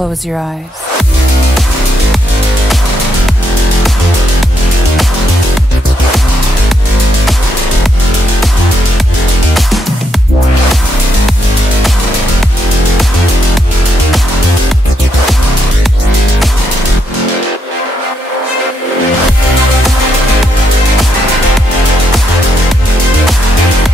close your eyes.